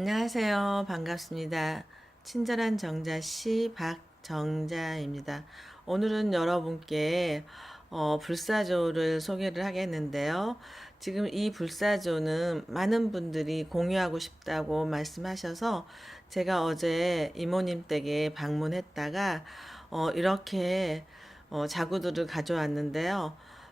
안녕하세요. 반갑습니다. 친절한 정자 씨 박정자입니다. 오늘은 여러분께 어, 불사조를 소개를 하겠는데요. 지금 이 불사조는 많은 분들이 공유하고 싶다고 말씀하셔서 제가 어제 이모님 댁에 방문했다가 어, 이렇게 어, 자구들을 가져왔는데요.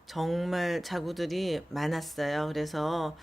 정말 자구들이 많았어요. 그래서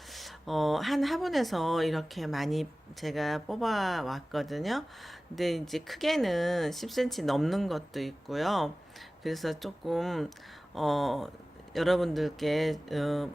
어, 한 화분에서 이렇게 많이 제가 뽑아 왔거든요. 근데 이제 크게는 10cm 넘는 것도 있고요. 그래서 조금 어, 여러분들께 어,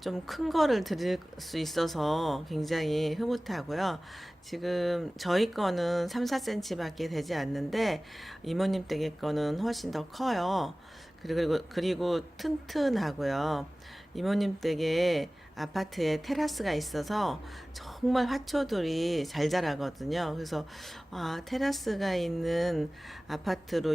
좀 큰 거를 드릴 수 있어서 굉장히 흐뭇하고요. 지금 저희 거는 3, 4cm밖에 되지 않는데 이모님 댁의 거는 훨씬 더 커요. 그리고 그리고 튼튼하고요. 이모님 댁에 아파트에 테라스가 있어서 정말 화초들이 잘 자라거든요. 그래서 아, 테라스가 있는 아파트로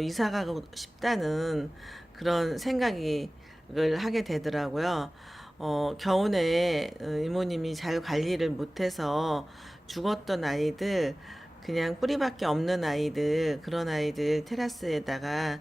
이사 가고 싶다는 그런 생각이 을 하게 되더라고요. 어, 겨우내 어, 이모님이 잘 관리를 못해서 죽었던 아이들, 그냥 뿌리밖에 없는 아이들, 그런 아이들 테라스에다가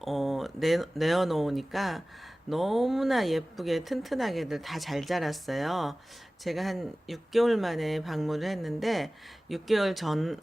어, 내, 내어놓으니까 너무나 예쁘게 튼튼하게들 다 잘 자랐어요. 제가 한 6개월 만에 방문을 했는데 6개월 전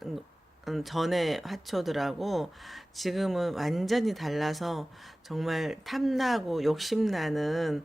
음, 전에 화초들하고 지금은 완전히 달라서 정말 탐나고 욕심나는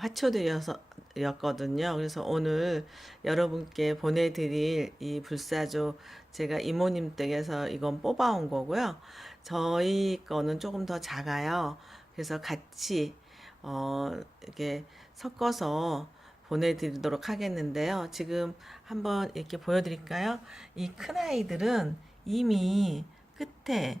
화초들이었거든요. 그래서 오늘 여러분께 보내드릴 이 불사조 제가 이모님 댁에서 이건 뽑아온 거고요. 저희 거는 조금 더 작아요. 그래서 같이 어, 이렇게 섞어서 보내드리도록 하겠는데요. 지금 한번 이렇게 보여드릴까요? 이 큰 아이들은 이미 끝에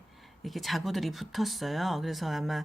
이렇게 자구들이 붙었어요. 그래서 아마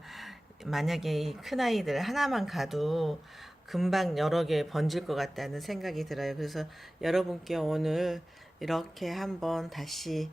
만약에 이 큰 아이들 하나만 가도 금방 여러 개 번질 것 같다는 생각이 들어요. 그래서 여러분께 오늘 이렇게 한번 다시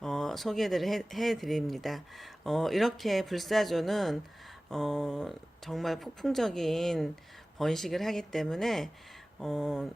어, 소개를 해, 해 드립니다. 어, 이렇게 불사조는 어, 정말 폭풍적인 번식을 하기 때문에 어,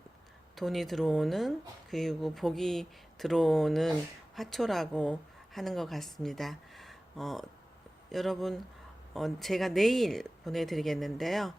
돈이 들어오는 그리고 복이 들어오는 화초라고 하는 것 같습니다. 어, 여러분 어, 제가 내일 보내드리겠는데요.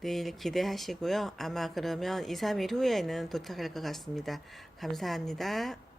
내일 기대하시고요. 아마 그러면 2, 3일 후에는 도착할 것 같습니다. 감사합니다.